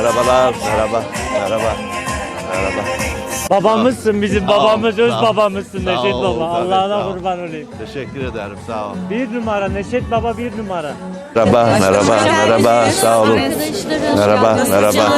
Merhabalar. Merhaba. Merhaba. Merhaba. Babamızsın bizim Sağ ol, babamız, öz sağ ol. babamızsın Sağ Neşet ol, Baba. tabii, Allah'ına sağ ol. kurban olayım. Teşekkür ederim. Sağ ol. Bir numara Neşet Baba bir numara. Merhaba. Merhaba. Merhaba. Sağ olun. Merhaba. Merhaba.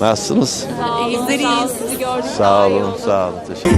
Nasılsınız? İzleriz. Sizi gördük. Sağ olun. Sağ olun. Teşekkür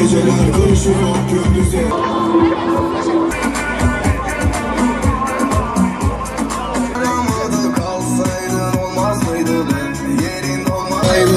Geceler karışıyor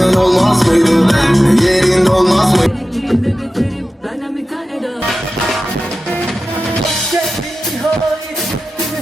olmasaydın olmaz mıydı? Ben Yerinde olmaz mıydı?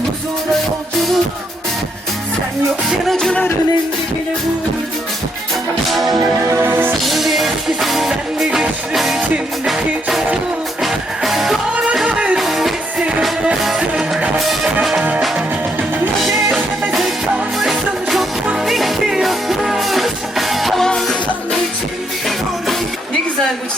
Huzura yolculuk Sen yokken acıların en dibine vurdu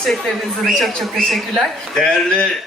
çiçeklerinize de çok çok teşekkürler. Değerli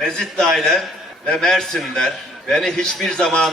Mezitli aile ve Mersinler, beni hiçbir zaman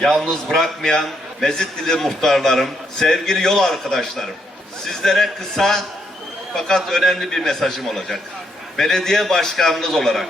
yalnız bırakmayan Mezitlili muhtarlarım, sevgili yol arkadaşlarım. Sizlere kısa fakat önemli bir mesajım olacak. Belediye başkanınız olarak,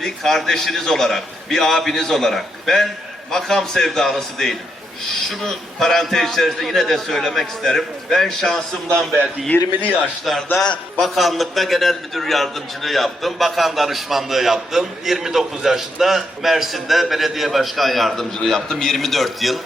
bir kardeşiniz olarak, bir abiniz olarak ben makam sevdalısı değilim. Şunu parantez içerisinde yine de söylemek isterim. Ben şansımdan belki 20'li yaşlarda bakanlıkta genel müdür yardımcılığı yaptım. Bakan danışmanlığı yaptım. 29 yaşında Mersin'de belediye başkan yardımcılığı yaptım. 24 yıl.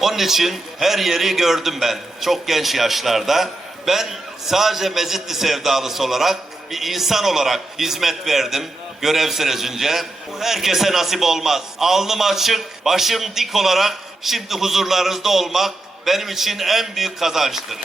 Onun için her yeri gördüm ben çok genç yaşlarda. Ben sadece Mezitli sevdalısı olarak bir insan olarak hizmet verdim görev sürecince. Bu herkese nasip olmaz. Alnım açık, başım dik olarak şimdi huzurlarınızda olmak benim için en büyük kazançtır.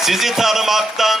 Sizi tanımaktan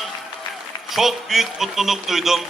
çok büyük mutluluk duydum.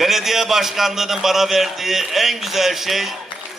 Belediye başkanlığının bana verdiği en güzel şey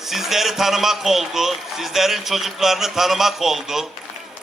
sizleri tanımak oldu. Sizlerin çocuklarını tanımak oldu.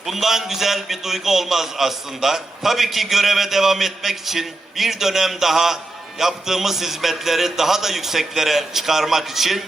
Bundan güzel bir duygu olmaz aslında. Tabii ki göreve devam etmek için bir dönem daha yaptığımız hizmetleri daha da yükseklere çıkarmak için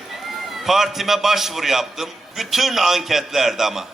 partime başvuru yaptım. Bütün anketlerde ama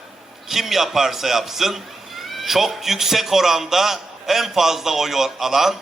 kim yaparsa yapsın çok yüksek oranda en fazla oy alan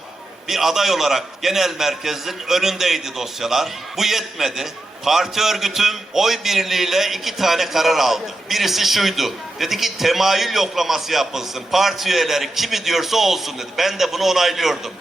bir aday olarak genel merkezin önündeydi dosyalar. Bu yetmedi. Parti örgütüm oy birliğiyle iki tane karar aldı. Birisi şuydu. Dedi ki temayül yoklaması yapılsın. Parti üyeleri kimi diyorsa olsun dedi. Ben de bunu onaylıyordum.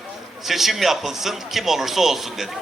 Seçim yapılsın kim olursa olsun dedik.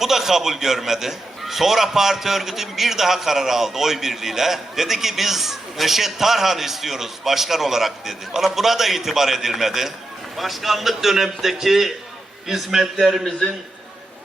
Bu da kabul görmedi. Sonra parti örgütüm bir daha karar aldı oy birliğiyle. Dedi ki biz Neşet Tarhan istiyoruz başkan olarak dedi. Bana buna da itibar edilmedi. Başkanlık dönemindeki hizmetlerimizin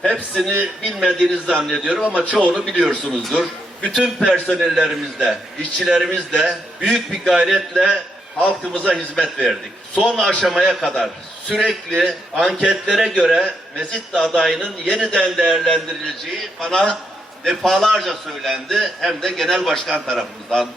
hepsini bilmediğinizi zannediyorum ama çoğunu biliyorsunuzdur. Bütün personellerimizle, işçilerimizle büyük bir gayretle halkımıza hizmet verdik. Son aşamaya kadar sürekli anketlere göre Mezitli adayının yeniden değerlendirileceği bana defalarca söylendi. Hem de genel başkan tarafından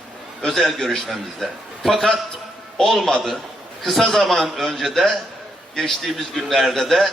özel görüşmemizde. Fakat olmadı. Kısa zaman önce de geçtiğimiz günlerde de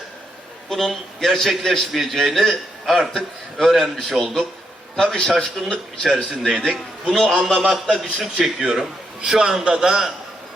bunun gerçekleşmeyeceğini artık öğrenmiş olduk. Tabii şaşkınlık içerisindeydik. Bunu anlamakta güçlük çekiyorum. Şu anda da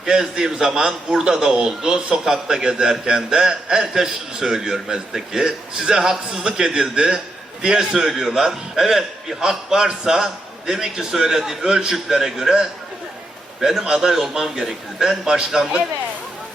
gezdiğim zaman burada da oldu. Sokakta gezerken de herkes şunu söylüyor mezdeki. Size haksızlık edildi diye söylüyorlar. Evet bir hak varsa demin ki söylediğim ölçütlere göre benim aday olmam gerekir. Ben başkanlık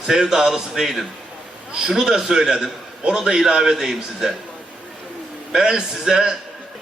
sevdalısı değilim. Şunu da söyledim. Onu da ilave edeyim size. Ben size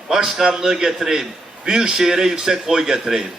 başkanlığı getireyim. Büyükşehir'e yüksek oy getireyim.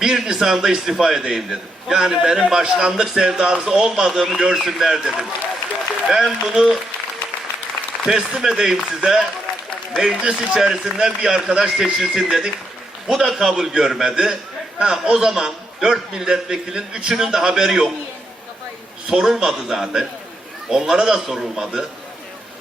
1 Nisan'da istifa edeyim dedim. Yani benim başkanlık sevdalısı olmadığımı görsünler dedim. Ben bunu teslim edeyim size. Meclis içerisinden bir arkadaş seçilsin dedik. Bu da kabul görmedi. Ha, o zaman dört milletvekilin üçünün de haberi yok. Sorulmadı zaten. Onlara da sorulmadı.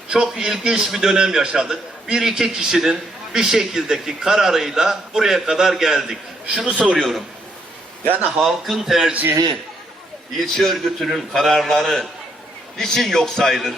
Çok ilginç bir dönem yaşadık. Bir iki kişinin bir şekildeki kararıyla buraya kadar geldik. Şunu soruyorum. Yani halkın tercihi, ilçe örgütünün kararları niçin yok sayılır?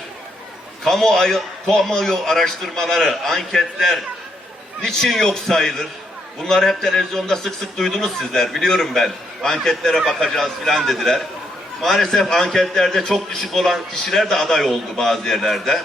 Kamuoyu, kamuoyu araştırmaları, anketler niçin yok sayılır? Bunları hep televizyonda sık sık duydunuz sizler. Biliyorum ben. Anketlere bakacağız filan dediler. Maalesef anketlerde çok düşük olan kişiler de aday oldu bazı yerlerde.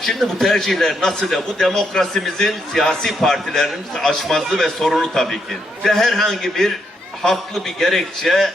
Şimdi bu tercihler nasıl da bu demokrasimizin siyasi partilerin aşmazlığı ve sorunu tabii ki. Ve herhangi bir haklı bir gerekçe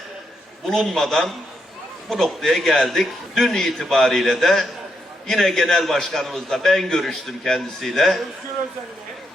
bulunmadan bu noktaya geldik. Dün itibariyle de yine genel başkanımızla ben görüştüm kendisiyle.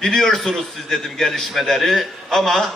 Biliyorsunuz siz dedim gelişmeleri ama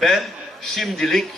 ben şimdilik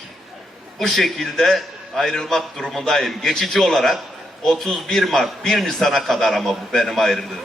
bu şekilde ayrılmak durumundayım. Geçici olarak 31 Mart 1 Nisan'a kadar ama bu benim ayrılığım.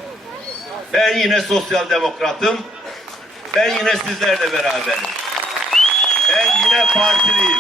Ben yine sosyal demokratım. Ben yine sizlerle beraberim. Ben yine partiliyim.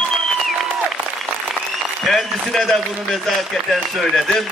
Kendisine de bunu nezaketen söyledim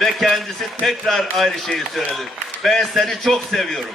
ve kendisi tekrar aynı şeyi söyledi. Ben seni çok seviyorum.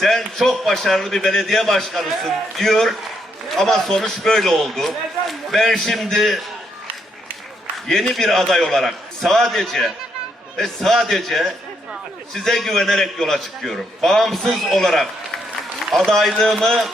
Sen çok başarılı bir belediye başkanısın diyor ama sonuç böyle oldu. Ben şimdi yeni bir aday olarak sadece ve sadece size güvenerek yola çıkıyorum. Bağımsız olarak adaylığımı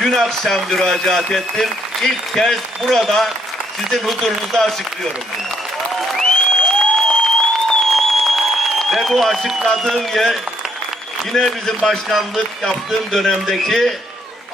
dün akşam müracaat ettim. İlk kez burada sizin huzurunuzda açıklıyorum bunu. Ve bu açıkladığım yer yine bizim başkanlık yaptığım dönemdeki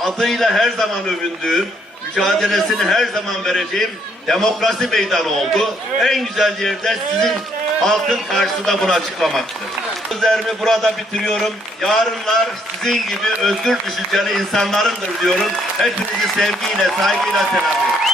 adıyla her zaman övündüğüm, mücadelesini her zaman vereceğim demokrasi meydanı oldu. En güzel yerde sizin halkın karşısında bunu açıklamaktır. Sözlerimi burada bitiriyorum. Yarınlar sizin gibi özgür düşünceli insanlarındır diyorum. Hepinizi sevgiyle, saygıyla selamlıyorum.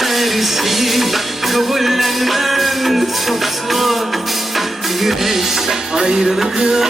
Her şeyi kabullenmem zor Güneş ayrılığı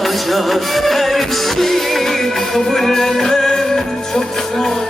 olacak Her şeyi kabullenmem çok zor.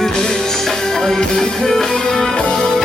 Güneş ayrılığı. Dilinin